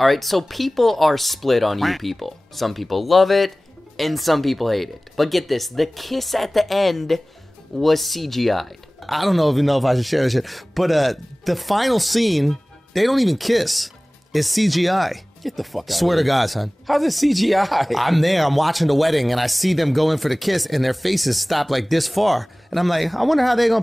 Alright, so people are split on you people. Some people love it, and some people hate it. But get this, the kiss at the end was CGI'd. I don't know if you know if I should share this shit, but uh, the final scene, they don't even kiss. It's CGI. Get the fuck out. Swear of to. God, son. How's it CGI? I'm there, I'm watching the wedding, and I see them go in for the kiss, and their faces stop like this far. And I'm like, I wonder how they're gonna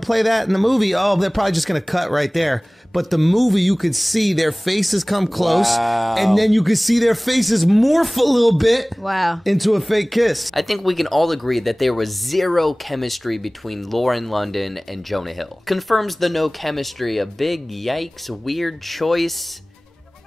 play that in the movie. Oh, they're probably just gonna cut right there. But the movie, you could see their faces come close, Wow. and then you could see their faces morph a little bit Wow. into a fake kiss. I think we can all agree that there was zero chemistry between Lauren London and Jonah Hill. Confirms the no chemistry a big yikes, weird choice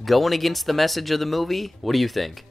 going against the message of the movie? What do you think?